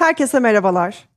Herkese merhabalar.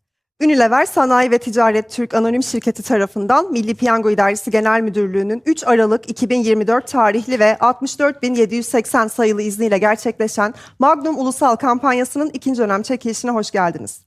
Unilever Sanayi ve Ticaret Türk Anonim Şirketi tarafından Milli Piyango İdaresi Genel Müdürlüğü'nün 3 Aralık 2024 tarihli ve 64.780 sayılı izniyle gerçekleşen Magnum Ulusal Kampanyası'nın ikinci dönem çekilişine hoş geldiniz.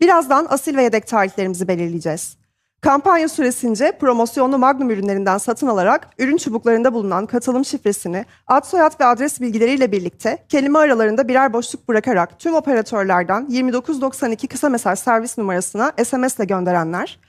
Birazdan asil ve yedek tarihlerimizi belirleyeceğiz. Kampanya süresince promosyonlu Magnum ürünlerinden satın alarak ürün çubuklarında bulunan katılım şifresini, ad soyad ve adres bilgileriyle birlikte kelime aralarında birer boşluk bırakarak tüm operatörlerden 2992 kısa mesaj servis numarasına SMS ile gönderenler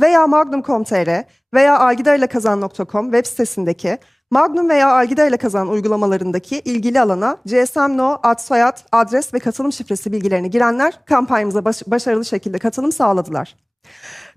veya magnum.com.tr veya algidaylakazan.com web sitesindeki Magnum veya Algida kazan uygulamalarındaki ilgili alana GSM No, ad soyad, adres ve katılım şifresi bilgilerini girenler kampanyamıza baş- başarılı şekilde katılım sağladılar.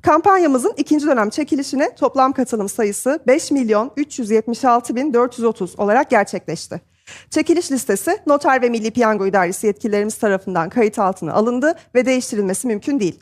Kampanyamızın ikinci dönem çekilişine toplam katılım sayısı 5 milyon 376 bin 430 olarak gerçekleşti. Çekiliş listesi Noter ve Milli Piyango İdaresi yetkililerimiz tarafından kayıt altına alındı ve değiştirilmesi mümkün değil.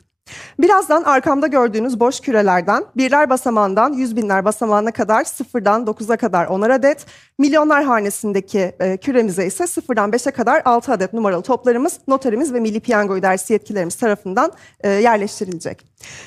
Birazdan arkamda gördüğünüz boş kürelerden birler basamağından yüz binler basamağına kadar sıfırdan 9'a kadar 10'ar adet, milyonlar hanesindeki e, küremize ise sıfırdan 5'e kadar 6 adet numaralı toplarımız noterimiz ve Milli Piyango İdaresi yetkililerimiz tarafından e, yerleştirilecek.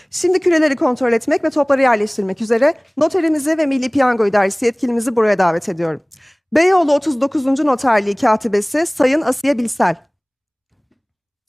Şimdi küreleri kontrol etmek ve topları yerleştirmek üzere noterimizi ve Milli Piyango İdaresi yetkilimizi buraya davet ediyorum. Beyoğlu 39. Noterliği Katibesi Sayın Asiye Bilsel.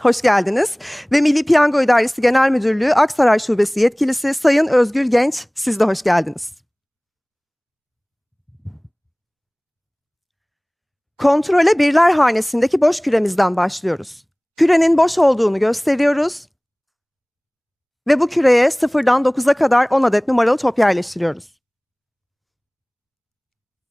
Hoş geldiniz. Ve Milli Piyango İdaresi Genel Müdürlüğü Aksaray Şubesi yetkilisi Sayın Özgür Genç, siz de hoş geldiniz. Kontrole birler hanesindeki boş küremizden başlıyoruz. Kürenin boş olduğunu gösteriyoruz ve bu küreye sıfırdan dokuza kadar 10 adet numaralı top yerleştiriyoruz.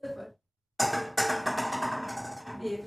0 1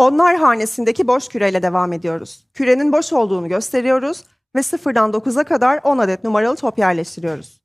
Onlar hanesindeki boş küreyle devam ediyoruz. Kürenin boş olduğunu gösteriyoruz ve sıfırdan 9'a kadar 10 adet numaralı top yerleştiriyoruz.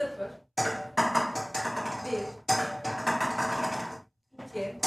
Sıfır. Bir. İki.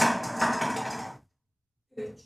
Üç.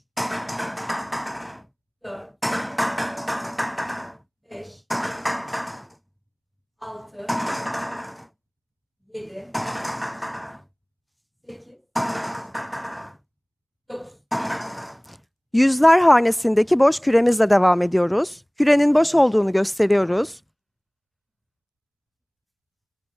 Dört. Beş. Altı. Yedi. Sekiz. Dokuz. Yüzler hanesindeki boş küremizle devam ediyoruz. Kürenin boş olduğunu gösteriyoruz.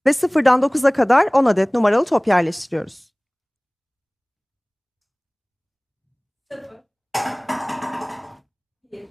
Ve sıfırdan 9'a kadar 10 adet numaralı top yerleştiriyoruz. Sıfır. Bir.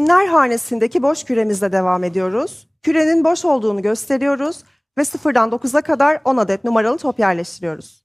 Binler hanesindeki boş küremizle devam ediyoruz. Kürenin boş olduğunu gösteriyoruz ve sıfırdan 9'a kadar 10 adet numaralı top yerleştiriyoruz.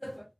Sıfır.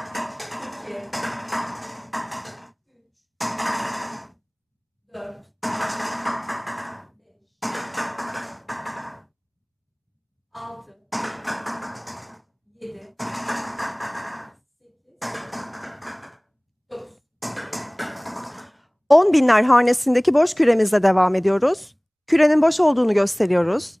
10 binler hanesindeki boş küremizle devam ediyoruz. Kürenin boş olduğunu gösteriyoruz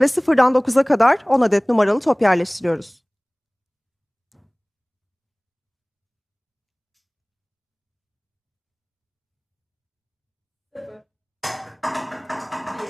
ve sıfırdan 9'a kadar 10 adet numaralı top yerleştiriyoruz. Sıfır. Bir.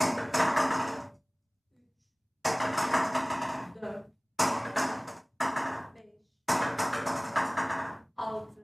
İki. Üç. Dört. Beş. Altı.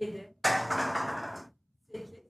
Yedi. Sekiz.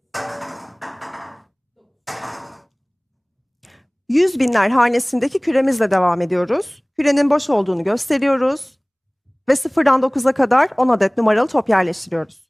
Dokuz. 100 binler hanesindeki küremizle devam ediyoruz. Kürenin boş olduğunu gösteriyoruz ve sıfırdan 9'a kadar 10 adet numaralı top yerleştiriyoruz.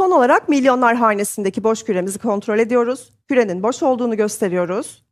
Son olarak milyonlar hanesindeki boş küremizi kontrol ediyoruz. Kürenin boş olduğunu gösteriyoruz.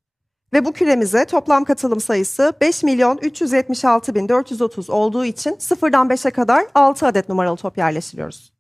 Ve bu küremize toplam katılım sayısı 5 milyon 376 bin 430 olduğu için sıfırdan 5'e kadar 6 adet numaralı top yerleştiriyoruz.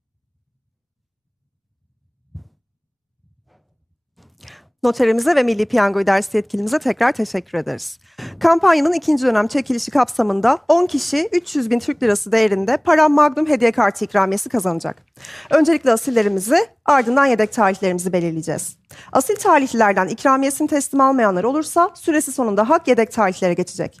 Noterimize ve Milli Piyango İdaresi yetkilimize tekrar teşekkür ederiz. Kampanyanın ikinci dönem çekilişi kapsamında 10 kişi 300 bin Türk Lirası değerinde Param Magnum hediye kartı ikramiyesi kazanacak. Öncelikle asillerimizi ardından yedek tarihlerimizi belirleyeceğiz. Asil tarihlilerden ikramiyesini teslim almayanlar olursa süresi sonunda hak yedek tarihlere geçecek.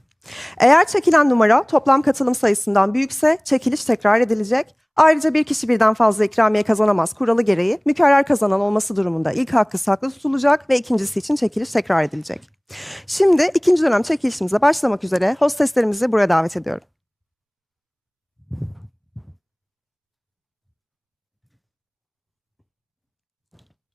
Eğer çekilen numara toplam katılım sayısından büyükse çekiliş tekrar edilecek. Ayrıca bir kişi birden fazla ikramiye kazanamaz kuralı gereği mükerrer kazanan olması durumunda ilk hakkı saklı tutulacak ve ikincisi için çekiliş tekrar edilecek. Şimdi ikinci dönem çekilişimize başlamak üzere hosteslerimizi buraya davet ediyorum.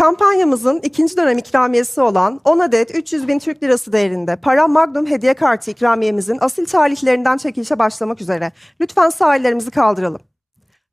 Kampanyamızın ikinci dönem ikramiyesi olan 10 adet 300 bin Türk Lirası değerinde para Magnum hediye kartı ikramiyemizin asil tarihlerinden çekilişe başlamak üzere. Lütfen sahillerimizi kaldıralım.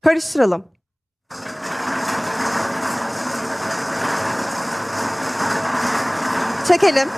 Karıştıralım. Çekelim.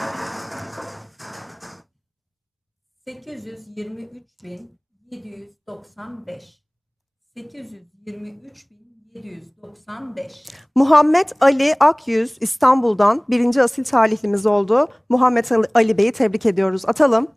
823.795 823.795 Muhammed Ali Akyüz İstanbul'dan birinci asil talihlimiz oldu. Muhammed Ali Bey'i tebrik ediyoruz. Atalım.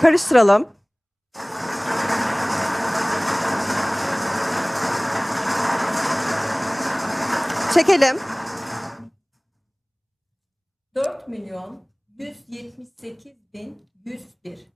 Karıştıralım. Çekelim. 4 milyon 178 bin 101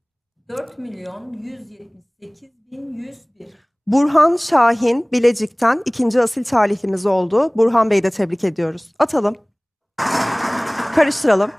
4 milyon 178 bin 101 Burhan Şahin Bilecik'ten ikinci asil talihlimiz oldu. Burhan Bey'i de tebrik ediyoruz. Atalım. Karıştıralım.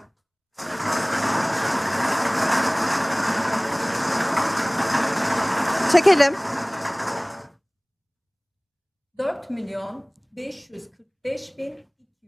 Çekelim. 4 milyon 545 bin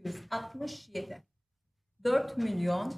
267 4 milyon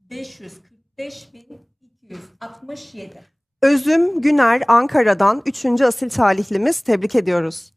545 bin 267 Özüm Güner Ankara'dan üçüncü asil talihlimiz tebrik ediyoruz.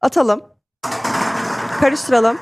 Atalım. Karıştıralım.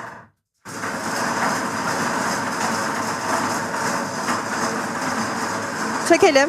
Çekelim.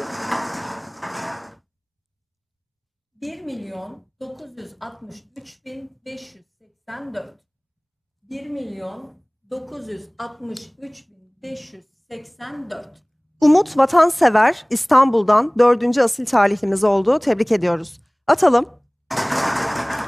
1 milyon 963 bin 584 1 milyon 963 bin 584 Umut Vatansever İstanbul'dan dördüncü asil talihlimiz oldu. Tebrik ediyoruz. Atalım.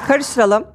Karıştıralım.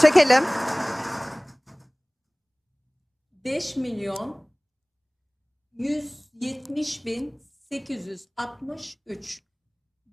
Çekelim. 5 milyon 170 bin 863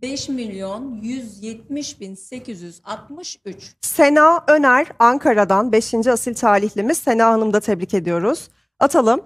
5 milyon 170 bin 863 Sena Öner Ankara'dan 5. asil talihlimiz Sena Hanım da tebrik ediyoruz. Atalım.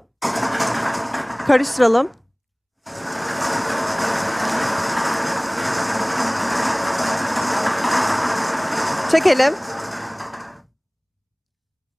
Karıştıralım. Çekelim.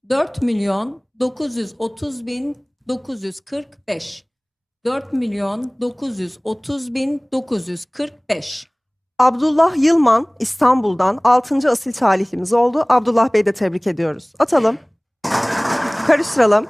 4 milyon 930 bin 945 4 milyon 930 bin 945 Abdullah Yılman İstanbul'dan 6. asil talihlimiz oldu. Abdullah Bey'i de tebrik ediyoruz. Atalım. Karıştıralım.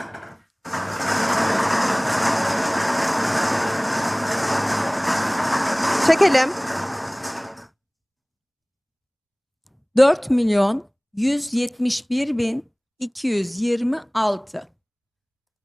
Çekelim. 4 milyon 171 bin 226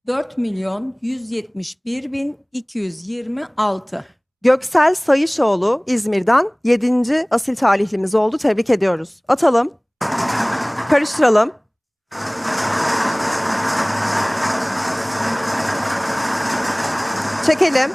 4 milyon 171 bin 226 Göksel Sayışoğlu İzmir'den 7. asil talihlimiz oldu. Tebrik ediyoruz. Atalım. Karıştıralım. Çekelim.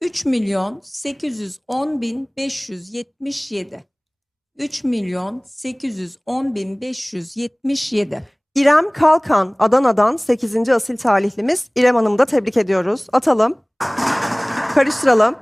3 milyon 810 bin 577. 3 milyon 810 bin 577. İrem Kalkan Adana'dan 8. asil talihlimiz. İrem Hanım'ı da tebrik ediyoruz. Atalım. Karıştıralım.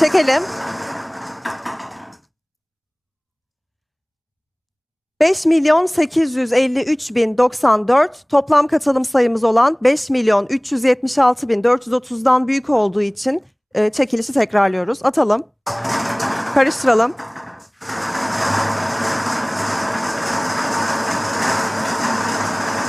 Çekelim. 5 milyon 853 bin 94 toplam katılım sayımız olan 5 milyon 376 bin 430'dan büyük olduğu için e, çekilişi tekrarlıyoruz. Atalım. Karıştıralım.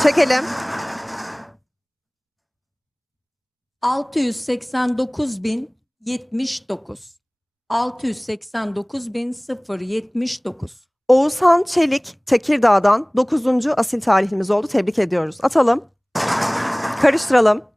Çekelim. 689 bin 79. 689 bin 079. Oğuzhan Çelik Tekirdağ'dan 9. asil talihlimiz oldu. Tebrik ediyoruz. Atalım. Karıştıralım.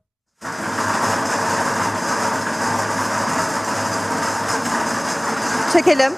Çekelim.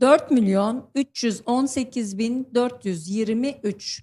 4 milyon 318 bin 423.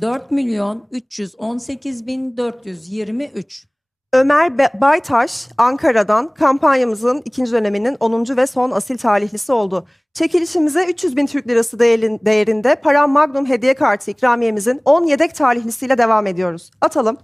4 milyon 318 bin 423. Ömer Be- Baytaş Ankara'dan kampanyamızın ikinci döneminin 10. ve son asil talihlisi oldu. Çekilişimize 300 bin Türk Lirası değerin- değerinde Param Magnum hediye kartı ikramiyemizin 10 yedek talihlisiyle devam ediyoruz. Atalım.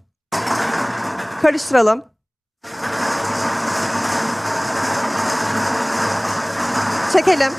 Karıştıralım. Çekelim.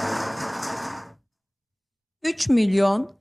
3 milyon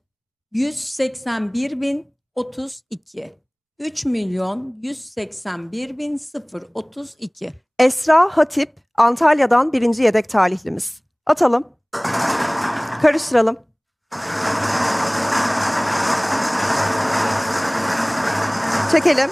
181 bin 32. 3 milyon 181 bin 032. Esra Hatip Antalya'dan birinci yedek talihlimiz. Atalım. Karıştıralım. Çekelim.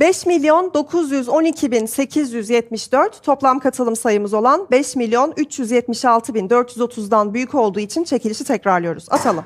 5 milyon 912 bin 874 toplam katılım sayımız olan 5 milyon 376 bin 430'dan büyük olduğu için çekilişi tekrarlıyoruz. Atalım.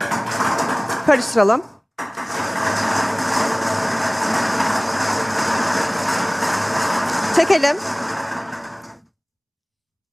Karıştıralım. Çekelim.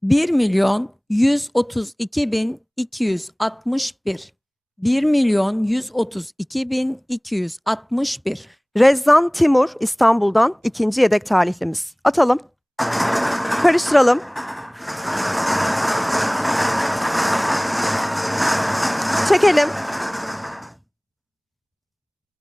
1 milyon 132 bin 261. 1 milyon 132 bin 261. Rezzan Timur İstanbul'dan ikinci yedek talihlimiz. Atalım. Karıştıralım. Çekelim.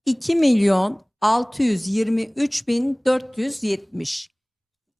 2 milyon 623 bin 470.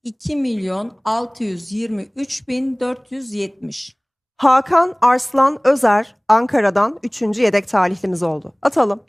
2 milyon 623 bin 470. Hakan Arslan Özer Ankara'dan üçüncü yedek talihlimiz oldu. Atalım.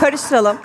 Karıştıralım.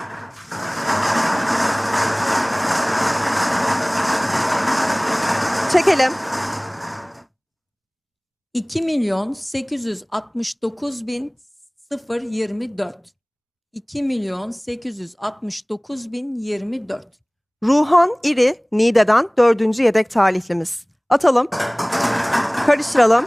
Çekelim. 2 milyon 869 bin 024. 2 milyon 869 bin 24. Ruhan İri Niğde'den dördüncü yedek talihlimiz. Atalım. Karıştıralım.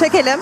Çekelim.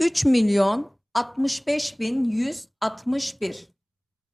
3 milyon 65 bin 161.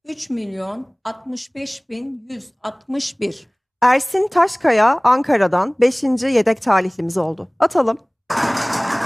3 milyon 65 bin 161. Ersin Taşkaya Ankara'dan beşinci yedek talihlimiz oldu. Atalım.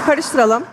Karıştıralım.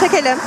Çekelim.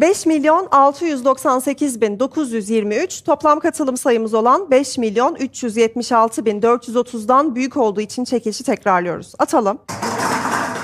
5 milyon 698 bin 923 toplam katılım sayımız olan 5 milyon 376 bin 430'dan büyük olduğu için çekilişi tekrarlıyoruz. Atalım.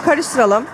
Karıştıralım.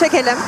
Çekelim.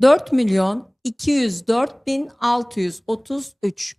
4 milyon 204 bin 633.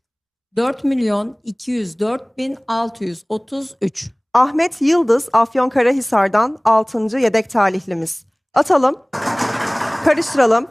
4 milyon 204 bin 633. Ahmet Yıldız Afyonkarahisar'dan 6. yedek talihlimiz. Atalım. Karıştıralım.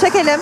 Çekelim.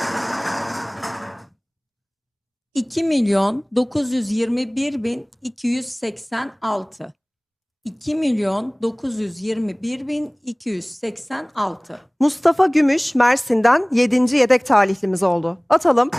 2 milyon 921 bin 286. 2 milyon 921 bin 286. Mustafa Gümüş Mersin'den 7. yedek talihlimiz oldu. Atalım.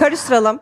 Karıştıralım.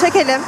Çekelim.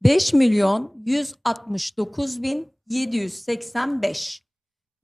5 milyon 169 bin 785.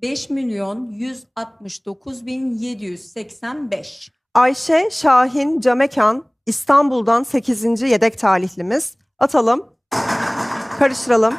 5 milyon 169 bin 785. Ayşe Şahin Camekan İstanbul'dan 8. yedek talihlimiz. Atalım. Karıştıralım.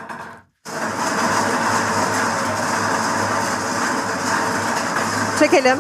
Çekelim.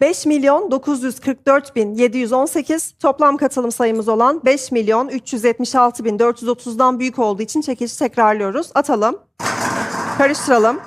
5 milyon 944 bin 718 toplam katılım sayımız olan 5 milyon 376 bin 430'dan büyük olduğu için çekilişi tekrarlıyoruz. Atalım. Karıştıralım.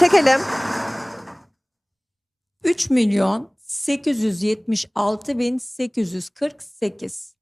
Çekelim. 3 milyon 876 bin 848.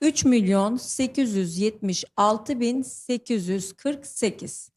3 milyon 876 bin 848.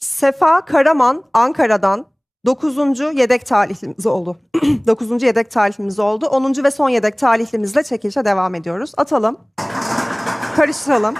Sefa Karaman Ankara'dan 9. yedek talihlimiz oldu. 9. yedek talihlimiz oldu. 10. ve son yedek talihlimizle çekilişe devam ediyoruz. Atalım. Karıştıralım.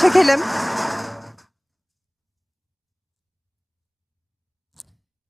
Çekelim.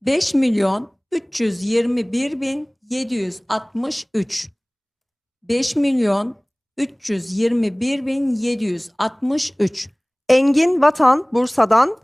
5 milyon 321 bin 763. 5 milyon 321 bin 763. Engin Vatan Bursa'dan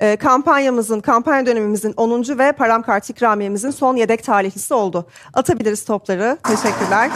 e, kampanyamızın, kampanya dönemimizin 10. ve param kart ikramiyemizin son yedek talihlisi oldu. Atabiliriz topları. Teşekkürler.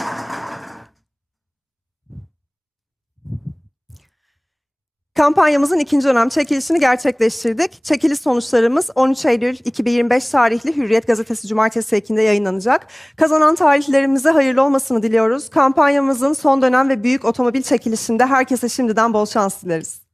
Kampanyamızın ikinci dönem çekilişini gerçekleştirdik. Çekiliş sonuçlarımız 13 Eylül 2025 tarihli Hürriyet Gazetesi Cumartesi ekinde yayınlanacak. Kazanan tarihlerimize hayırlı olmasını diliyoruz. Kampanyamızın son dönem ve büyük otomobil çekilişinde herkese şimdiden bol şans dileriz.